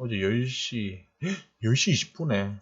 어제 10시, 10시 20분에.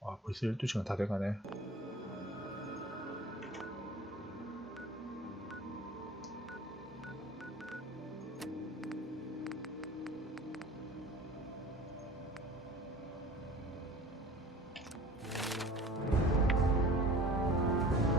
아, 벌써 12시간 다 돼가네.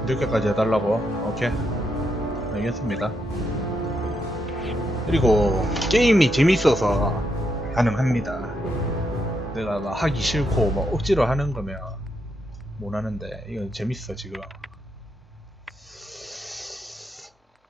늦게까지 해달라고? 오케이. 알겠습니다. 그리고 게임이 재밌어서 가능합니다. 내가 막 하기 싫고 막 억지로 하는 거면 못 하는데 이건 재밌어 지금.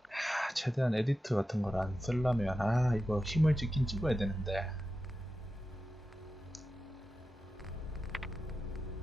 하, 최대한 에디트 같은 걸 안 쓰려면 아 이거 힘을 찍긴 찍어야 되는데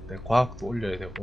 내 과학도 올려야 되고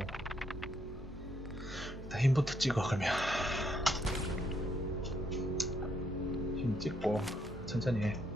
일단 힘부터 찍어 그러면 힘 찍고 천천히 해.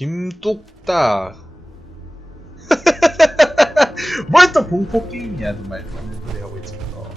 김뚝딱 뭘또 공포 게임이야 정말 하고 또.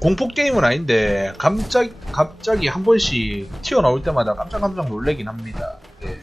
공포 게임은 아닌데 갑자기 갑자기 한 번씩 튀어나올 때마다 깜짝깜짝 놀래긴 합니다. 예.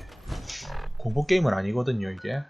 공포 게임은 아니거든요 이게.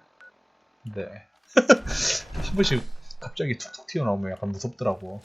네. 한 번씩 갑자기 툭툭 튀어나오면 약간 무섭더라고.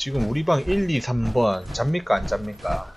지금 우리 방 1, 2, 3번 잡니까 안 잡니까?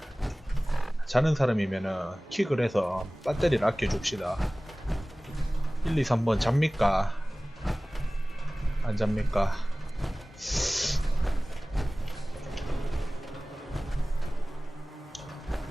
자는 사람이면은 킥을 해서 배터리를 아껴줍시다. 1, 2, 3번 잡니까? 안 잡니까?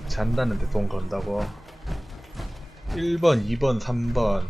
잔다는데 돈 건다고? 1번, 2번, 3번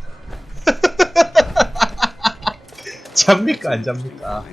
잡니까 안 잡니까?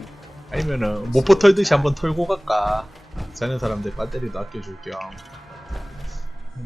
아니면은 모포 털듯이 한번 털고 갈까? 자는 사람들 배터리도 아껴줄 겸.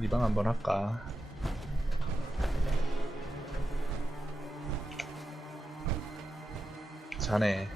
이방 한번 할까? 자네.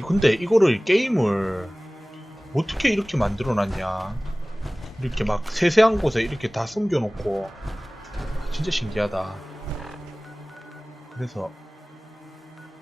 근데 이거를 게임을 어떻게 이렇게 만들어 놨냐? 이렇게 막 세세한 곳에 이렇게 다 숨겨놓고 진짜 신기하다. 그래서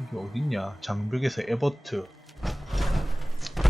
이게 어딨냐? 장벽에서 에버트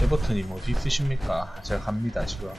에버트님 어디 있으십니까? 제가 갑니다 지금.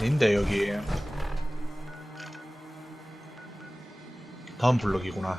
아닌데 여기. 다음 블럭이구나.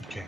이렇게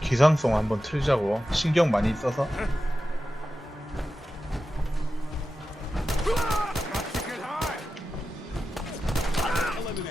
기상송 한번 틀자고. 신경 많이 써서.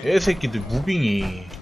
애새끼들 무빙이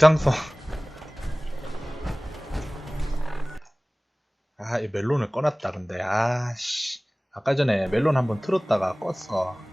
기상성. 아, 이 멜론을 꺼놨다 근데. 아씨. 아까 전에 멜론 한번 틀었다가 껐어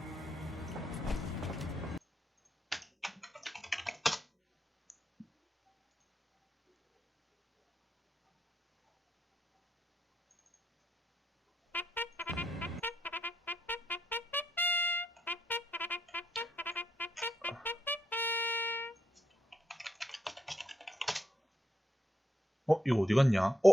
갔냐? 어?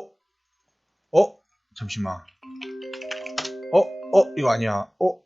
어? 잠시만. 어? 어? 이거 아니야. 어?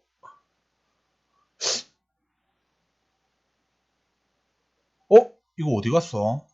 어? 이거 어디 갔어?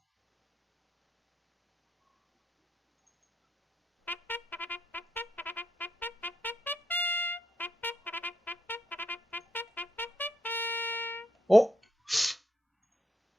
어?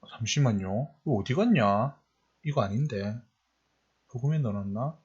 잠시만요. 이거 어디 갔냐? 이거 아닌데. 도금에 넣어놨나?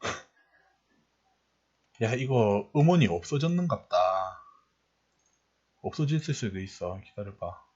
야, 이거 음원이 없어졌는갑다. 없어졌을 수도 있어. 기다려봐.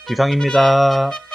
기상입니다.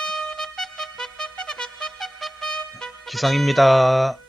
기상입니다.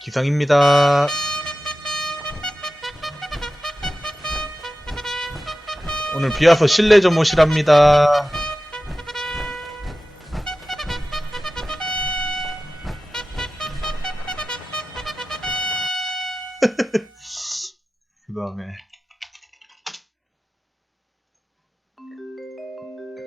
기상입니다. 오늘 비 와서 실내 좀 오시랍니다. 그 다음에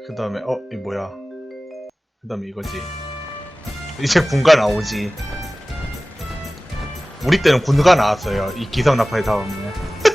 그 다음에 어 이 뭐야? 그 다음에 이거지. 이제 군가 나오지. 우리 때는 군가 나왔어요. 이 기상 나팔 다음에.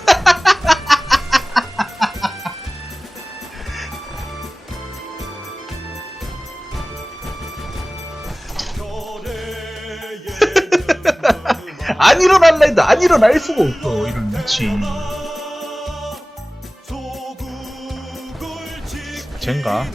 안 일어날라 했는데 안 일어날 수가 없어 이런 미친 젠가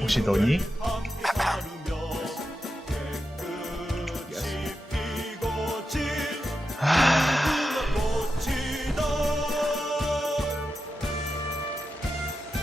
혹시 너니?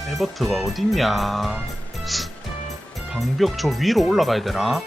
에버트가 어딨냐 방벽 저 위로 올라가야 되나?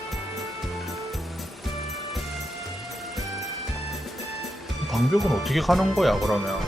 방벽은 어떻게 가는 거야 그러면?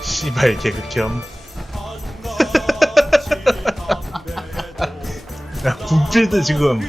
씨발 개극혐 야 군필드 지금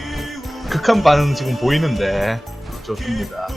극한 반응 지금 보이는데. 좋습니다.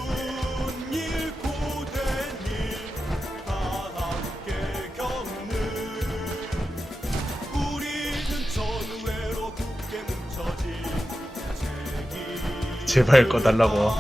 제발 꺼달라고.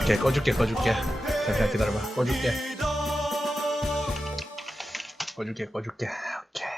오케이 꺼줄게 꺼줄게 잠시만 기다려봐. 꺼줄게. 꺼줄게 꺼줄게. 오케이.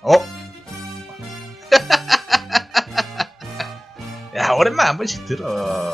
어? 야 오랜만에 한 번씩 들어.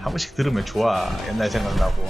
한 번씩 들으면 좋아. 옛날 생각나고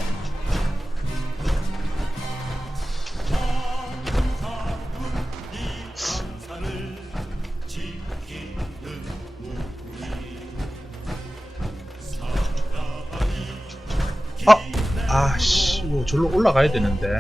절로 올라가야 되는데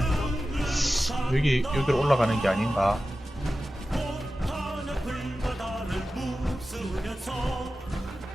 여기 여기로 올라가는 게 아닌가?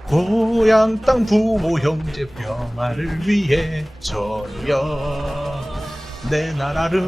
고향 땅 부모 형제 평화를 위해 저여 내 나라를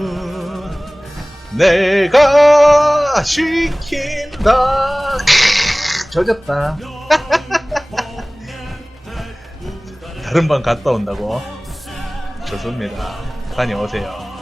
내가 지킨다. 젖었다. 다른 방 갔다 온다고? 좋습니다 다녀오세요.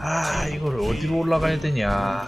아 이거를 어디로 올라가야 되냐.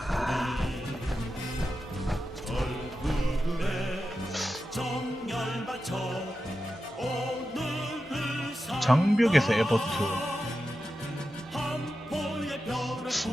장벽에서 에버트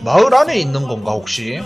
마을 안에 있는 건가 혹시?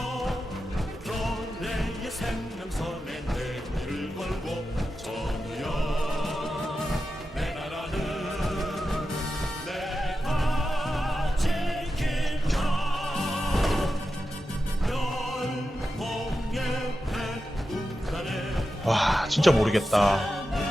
진짜 모르겠다.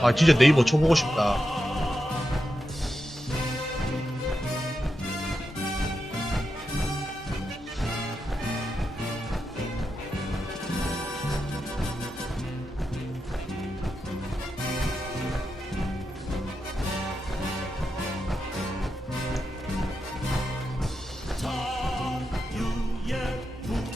아 진짜 네이버 쳐보고 싶다.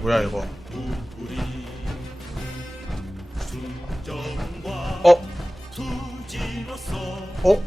뭐야 이거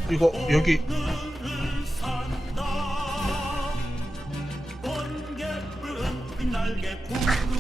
이거 여기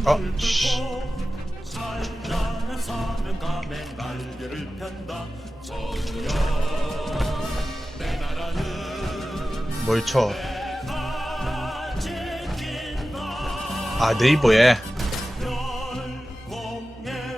아, 씨. 뭘 쳐? 아 네이버에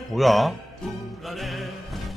뭐야?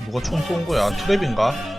누가 총 쏜 거야? 트랩인가?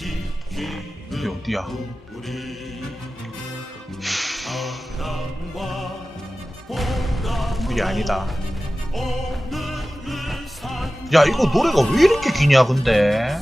이게 어디야? 이게 아니다. 야 이거 노래가 왜 이렇게 기냐 근데?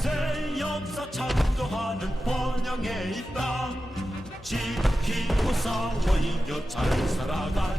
지키고 싸워 이겨 잘 살아가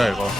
뭐야 이거?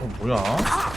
어 뭐야?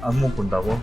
안못 본다고?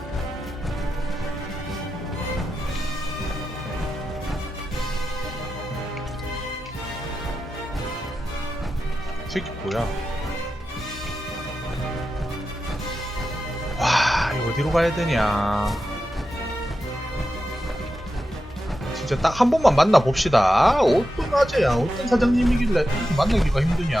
진짜 딱 한 번만 만나 봅시다. 어떤 아재야, 어떤 사장님이길래 이렇게 만나기가 힘드냐?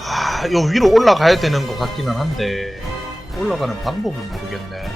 아, 요 위로 올라가야 되는 것 같기는 한데 올라가는 방법을 모르겠네.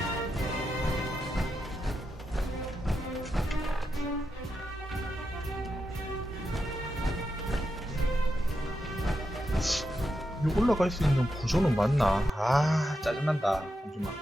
이 올라갈 수 있는 구조는 맞나? 아 짜증난다 잠시만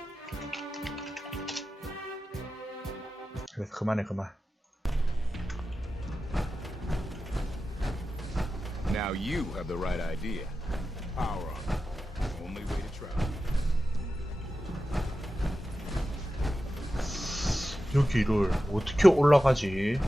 그만해 그만 Now you have the right idea. Power on. Only way to try. 여기를 어떻게 올라가지?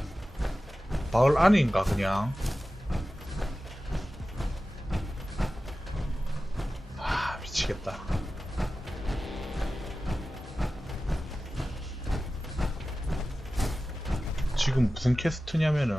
마을 안인가 그냥? 아 미치겠다 지금 무슨 캐스트냐면은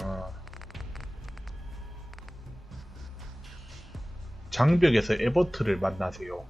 장벽에서 에버트를 만나세요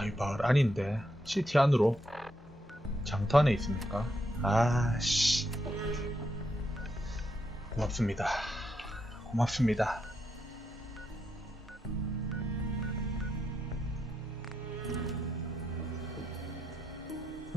아, 이 마을 아닌데. 시티 안으로. 장터 안에 있습니까? 아씨. 고맙습니다. 고맙습니다.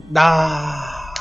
나.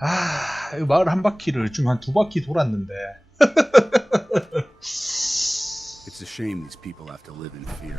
아, 이 마을 한 바퀴를 좀 한 두 바퀴 돌았는데 shame these people have to live in fear.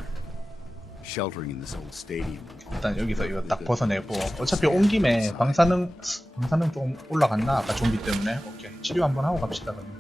Sheltering in this old stadium. 일단 여기서 이거 딱 벗어내고 어차피 온 김에 방사능 방사능 좀 올라갔나? 아까 좀비 때문에? 오케이. 치료 한번 하고 갑시다 그러면.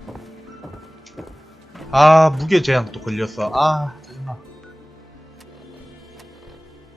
아 무게 제한 또 걸렸어. 아 짜증나.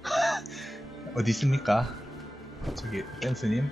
어디 있습니까? 저기 댄스님.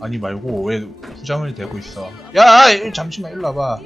아니 말고 왜 부장을 대고 있어? 야 이, 잠시만 일로 와봐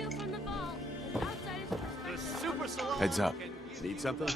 Heads up. Need something?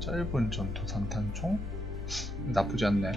짧은 전투 산탄총 나쁘지 않네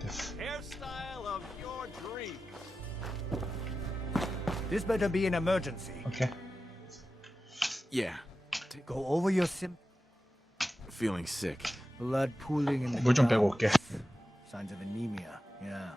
됐어 Hairstyle of your dream. This better be an emergency. 오케이 Yeah. Go over your sim. Feeling sick. Blood pooling in the 물 좀 빼고 ground. 올게 Signs of anemia. Yeah.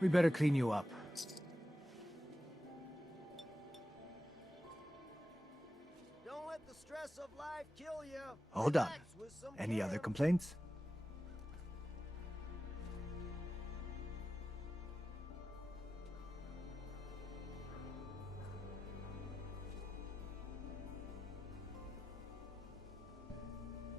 We better clean you up. Don't let the stress of life kill you. Hold on. Relax with some Any other care. complaints?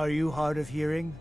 Are you hard of hearing?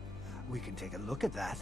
We can take a look at that.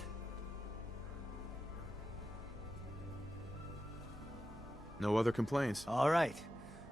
No other complaints. All right.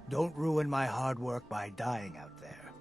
Don't ruin my hard work by dying out there.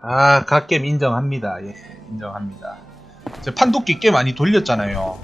아, 갓겜 인정합니다. 예, 인정합니다. 제 판독기 꽤 많이 돌렸잖아요.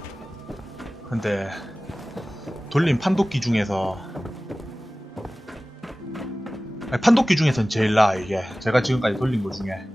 근데 돌린 판독기 중에서 아니, 판독기 중에선 제일 나아 이게 제가 지금까지 돌린 것 중에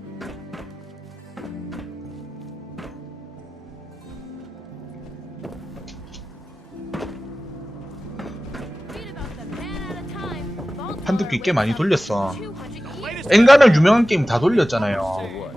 판독기 꽤 많이 돌렸어. 200 years. 엔간을 유명한 게임 다 돌렸잖아요.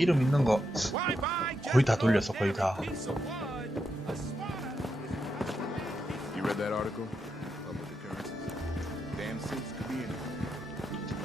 이름 있는 거 거의 다 돌렸어, 거의 다.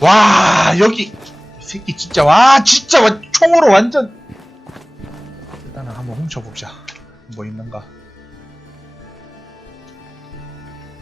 와 여기 이 새끼 진짜 와 진짜 와, 총으로 완전 일단은 한번 훔쳐보자 뭐 있는가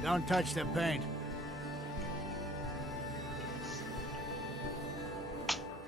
Don't touch the paint.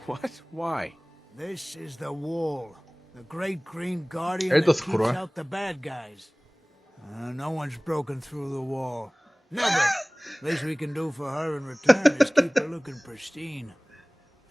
What? Why? This is the wall. The great green guardian Elder that keeps Scroll. out the bad guys. Uh, no one's broken through the wall. Never. Least we can do for her in return is keep her looking pristine.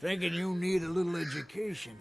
Thinking you need a little education.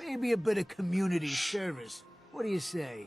Maybe a bit of community service. What do you say?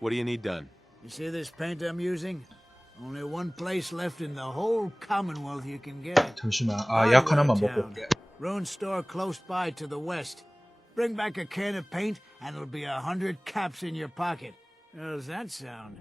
What do you need done? You see this paint I'm using? Only one place left in the whole Commonwealth you can get it. 잠시만 아 약 하나만 먹고 올게 Rune store close by to the west. Bring back a can of paint, and it'll be a hundred caps in your pocket. How's that sound?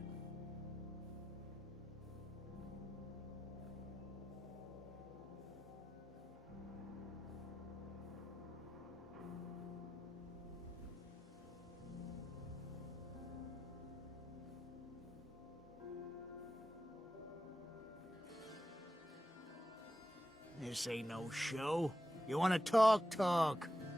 This ain't no show. You want to talk, talk.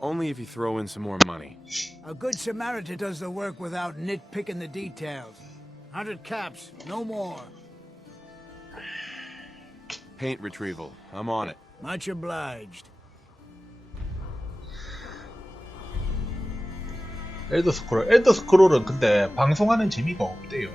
Only if you throw in some more money. A good Samaritan does the work without nitpicking the details. Hundred caps, no more. Paint retrieval. I'm on it. Much obliged. 엘더 스크롤 엘더 스크롤은 근데 방송하는 재미가 없대요.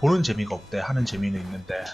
보는 재미가 없대 하는 재미는 있는데.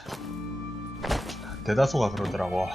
대다수가 그러더라고.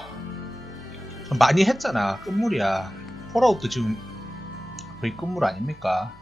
많이 했잖아 끝물이야. 폴아웃도 지금 거의 끝물 아닙니까?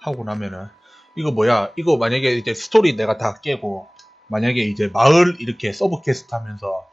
하고 나면은 이거 뭐야? 이거 만약에 이제 스토리 내가 다 깨고 만약에 이제 마을 이렇게 서브 퀘스트 하면서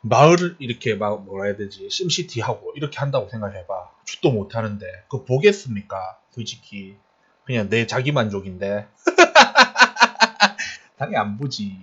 마을을 이렇게 막 뭐라 해야 되지? 심시티 하고 이렇게 한다고 생각해봐. 죽도 못하는데. 그거 보겠습니까? 솔직히. 그냥 내 자기 만족인데. 당연히 안 보지.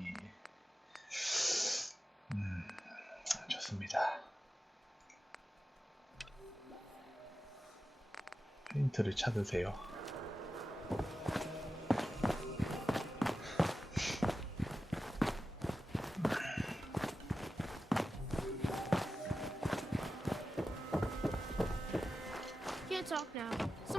음, 좋습니다. 페인트를 찾으세요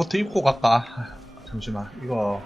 로버트 입고 갈까? 잠시만 이거.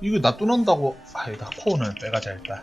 이거 놔두는다고 아니다 코어는 빼가자 일단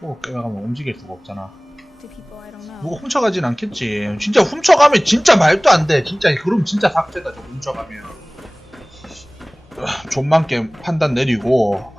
코어 빼가면 움직일 수가 없잖아. to. 누가 훔쳐가진 않겠지. 진짜 훔쳐가면 진짜 말도 안돼. 진짜 그럼 진짜 삭제다 저 훔쳐가면. 존만게 판단 내리고.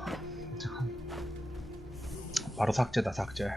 바로 삭제다 삭제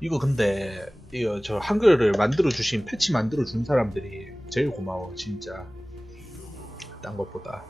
이거 근데 이거 저 한글을 만들어 주신 패치 만들어 준 사람들이 제일 고마워 진짜 딴 것보다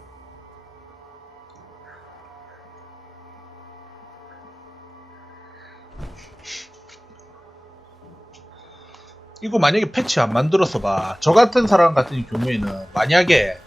이거 만약에 패치 안 만들어서 봐. 저 같은 사람 같은 경우에는 만약에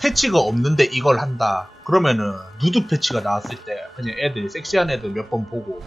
패치가 없는데 이걸 한다. 그러면은 누드 패치가 나왔을 때 그냥 애들 섹시한 애들 몇 번 보고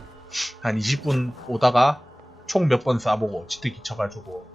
한 20분 오다가 총 몇 번 쏴보고 지트 기 쳐가지고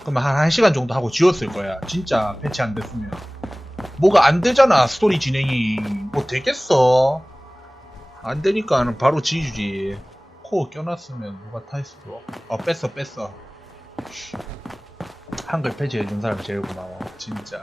그러면 한 1시간 정도 하고 지웠을 거야. 진짜 패치 안 됐으면. 뭐가 안 되잖아. 스토리 진행이. 뭐 되겠어. 안 되니까는 바로 지우지. 코어 껴놨으면 누가 타 있어. 어, 뺐어, 뺐어. 한글 패치해준 사람 제일 고마워 진짜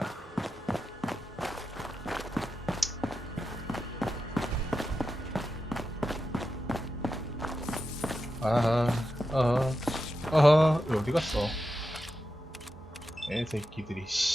아하 아하 어디 갔어? 애 새끼들이 씨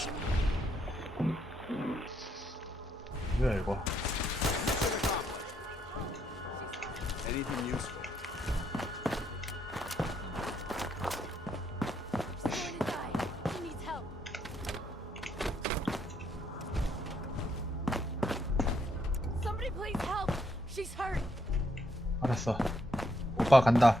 오빠 간다.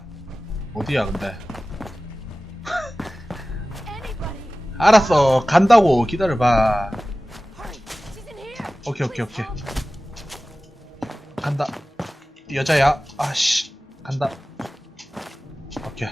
어디야 근데. 알았어 간다고. 기다려봐. 오케이 오케이 오케이. 간다. 여자야. 아씨 간다. 오케이.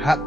핫.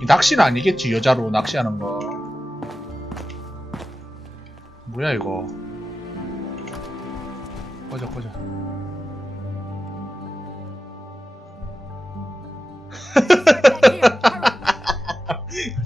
이 낚시는 아니겠지 여자로 낚시하는 거. 뭐야 이거? 꺼져 꺼져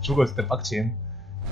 죽었을 때 빡침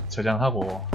저장하고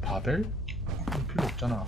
바벨? 필요 없잖아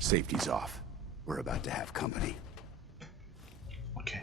Safety's off. We're about to have company. 오케이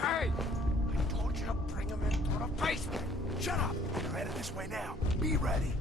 Hey! I told you to bring him into the basement. Shut up! They're headed this way now. Be ready.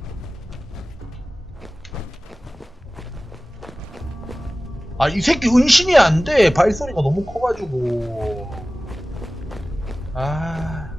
아 이 새끼 은신이 안돼 발소리가 너무 커가지고 아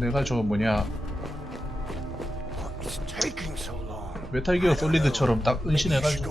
내가 저 뭐냐. 메탈 기어 솔리드처럼 딱 은신해가지고?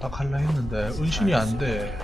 딱 할라 했는데 은신이 안돼!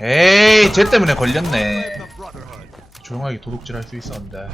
에이 쟤 때문에 걸렸네 조용하게 도둑질 할 수 있었는데!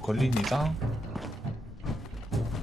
걸린 이상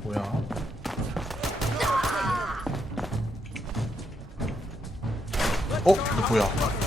뭐야 어? 이거 뭐야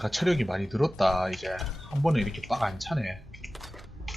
내가 체력이 많이 늘었다. 이제 한 번에 이렇게 빡 안 차네.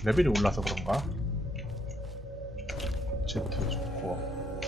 레벨이 올라서 그런가? 제트 좋고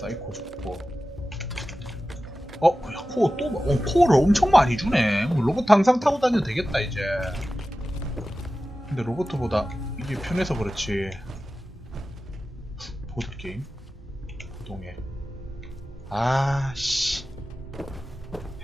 사이코 좋고. 어? 야 코어 또 어, 코어를 엄청 많이 주네. 뭐 로봇 항상 타고 다녀도 되겠다 이제. 근데 로봇보다 이게 편해서 그렇지. 보드게임? 동해. 아씨.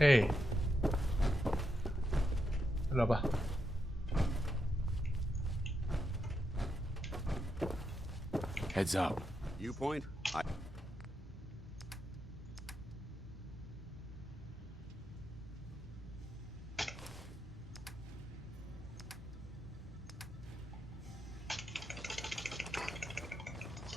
헤이 일로 와봐 Heads up. Viewpoint? I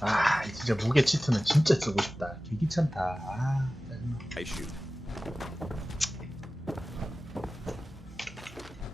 아 진짜 무게 치트는 진짜 쓰고 싶다 개 귀찮다 아 짜증나 I shoot.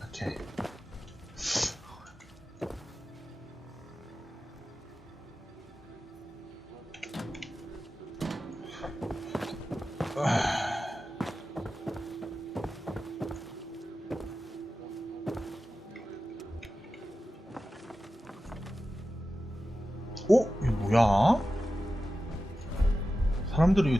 오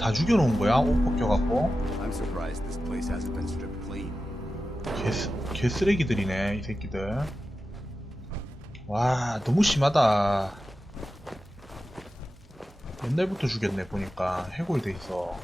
다 죽여놓은 거야? 옷 벗겨갖고? 개쓰, 개쓰레기들이네 이 새끼들. 와 너무 심하다. 옛날부터 죽였네 보니까. 해골 돼있어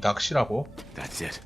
낚시라고? That's it.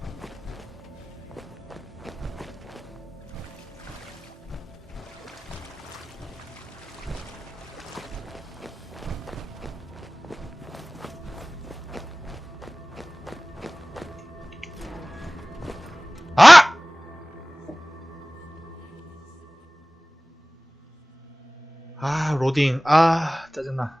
로딩 아 짜증나.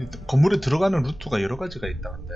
이 건물에 들어가는 루트가 여러 가지가 있다 근데.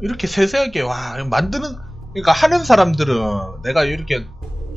이렇게 세세하게 와 만드는 그러니까 하는 사람들은 내가 이렇게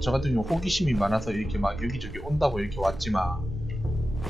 저 같은 경우 호기심이 많아서 이렇게 막 여기저기 온다고 이렇게 왔지만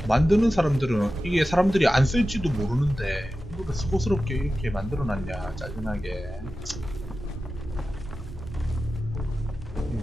만드는 사람들은 이게 사람들이 안 쓸지도 모르는데 이거를 수고스럽게 이렇게 만들어놨냐 짜증나게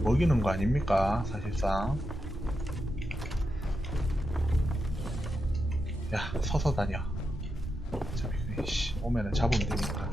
먹이는 거 아닙니까 사실상 야 서서 다녀 어차피 씨, 오면은 잡으면 되니까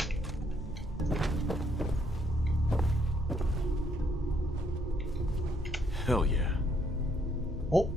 Hell yeah. 어?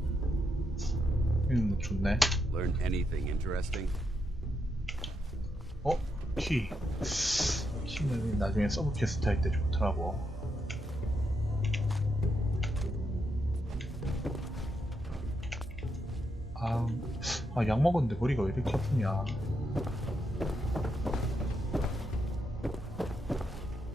이거 좋네 Learn anything interesting? 어? 키 키는 나중에 서브 퀘스트 할 때 좋더라고 아, 아, 약 먹었는데 머리가 왜 이렇게 아프냐